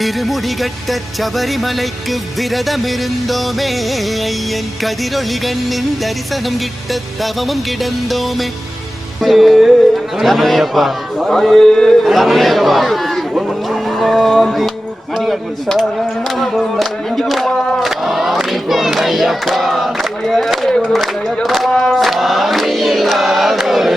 திருமுடிகட்ட சபரிமலைக்கு விரதம் இருந்தோமே ஐயன் கதிரொளி கண்ணின் தரிசனம் கிட்ட தவமும் கிடந்தோமே.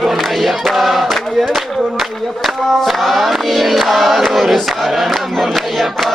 பொன்னையப்பா சாமி இல்லாத ஒரு சரணம் பொன்னையப்பா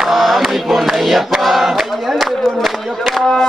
சாமி பொன்னையப்பா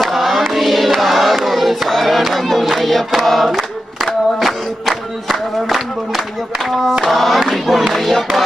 சாமி இல்லாத ஒரு சரணம் பொன்னையப்பா சாமி பொன்னையப்பா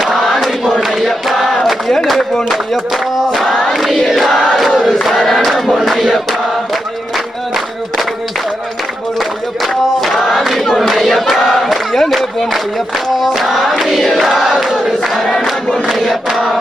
சாமி பொன்னையப்பா ஐயனே பொன்னையப்பா சரணம் பொன்னையப்பா பதினான்காம் திருப்படி சரணம் சாமி சரணம் பொன்னையப்பா சாமி பொன்னையப்பா ஐயனே பொன்னையப்பா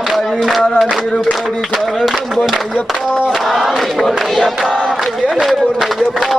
பதினாறாம் திருப்படி சரணம் பொன்னையப்பா ஏழை பொன்னையப்பா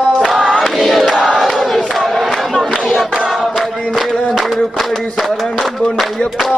பதினேழாம் திருப்படி சரணம் பொன்னையப்பா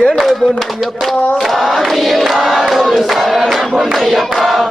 ஏழை பொன்னையப்பா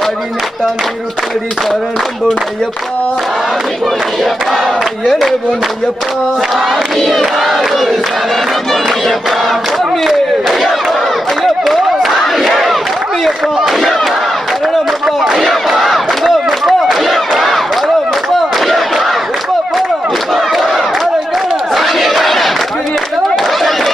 பதினெட்டாம் திருப்படி சரணம் பொன்னையப்பா ஏழை பொன்னையப்பா சாமியே ஐயப்பா. சாமியப்பா சரணமப்பா.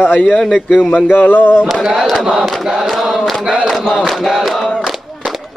ஐயனுக்கு மங்களம்.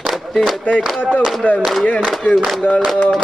சத்தியத்தை காத்த உண்ட மையனுக்கு மங்களம்.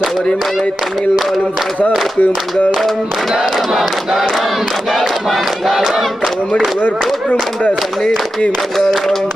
சபரிமலை தண்ணில் வாழும் சாசாவுக்கு மங்களம். தவமுடிவர் போற்றும் அந்த சந்நிதிக்கு மங்களம்.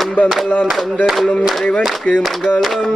இன்பமெல்லாம் தந்தருளும் இறைவனுக்கு மங்களம்.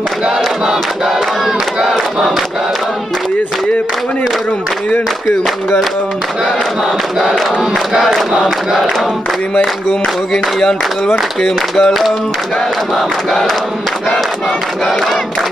இசையே பவனி வரும் புனிதனுக்கு மங்களம். புவிமயங்கும் மோகினியான் புதல்வனுக்கு மங்களம்.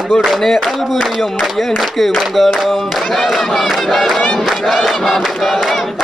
அன்புடனே அல்புரியும் மையனுக்கு மங்களம்.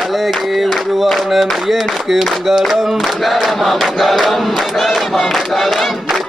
அழகே உருவான மையனுக்கு மங்களம்.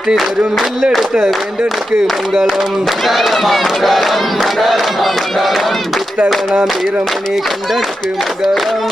வெற்றி தரும் வில்லெடுத்த வேண்டனுக்கு மங்களம் புத்தகனாம் வீரமணி கண்டனுக்கு மங்களம்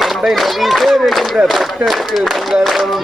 சம்பை நதி சேருகின்ற பக்தருக்கு மங்களம்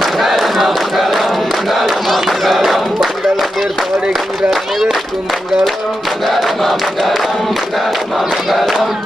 மண்டலம் பேர் பாடுகின்ற அனைவருக்கும் மங்களம்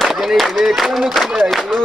இதனைகளே கலந்துகின்ற எல்லோருக்கும் மங்களம்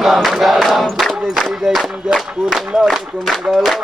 பூஜை செய்த இந்த பூர்ணாவுக்கும் மங்களம்.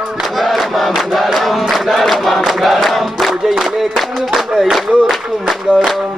பூஜையிலே கலந்து கொண்ட எல்லோருக்கும் மங்களம்.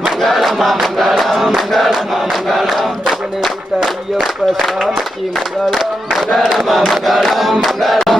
இதனை விட்ட ஐயப்ப சாமிக்கு மங்களம்.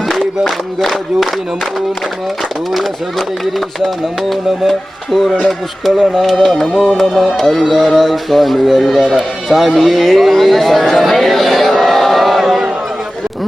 தேவ மங்கள ஜோதி நமோ நம. தூய சபரகிரீசா நமோ நம. பூரண புஷ்கலநாதா நமோ நம. அருளாராய் சுவாமி அருளாரா சாமியே